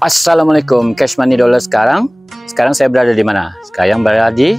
Assalamualaikum, Cash Money Dollar sekarang. Sekarang saya berada di mana? Sekarang berada di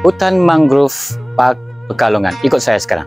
hutan mangrove Park Pekalongan. Ikut saya sekarang.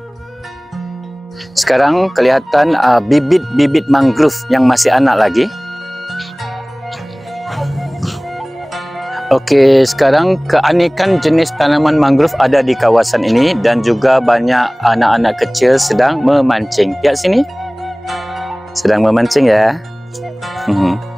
Sekarang kelihatan uh, bibit-bibit uh, mangrove yang masih anak lagi. Okey, sekarang keanekan jenis tanaman mangrove ada di kawasan ini dan juga banyak anak-anak kecil sedang memancing. Lihat sini. Sedang memancing ya. Hmm.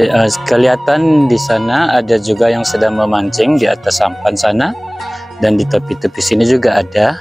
Uh, kelihatan di sana ada juga yang sedang memancing di atas sampan sana dan di tepi-tepi sini juga ada.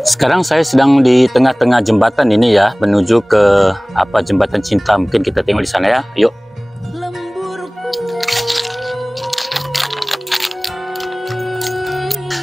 Sekarang saya sedang di tengah-tengah jembatan ini ya, menuju ke apa jembatan cinta. Mungkin kita tengok di sana ya. Yuk.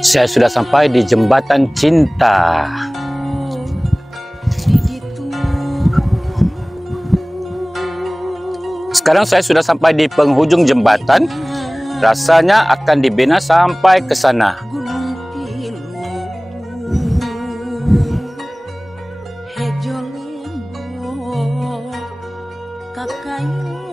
Saya sudah sampai di jembatan cinta. Sekarang saya sudah sampai di penghujung jembatan. Rasanya akan dibina sampai ke sana.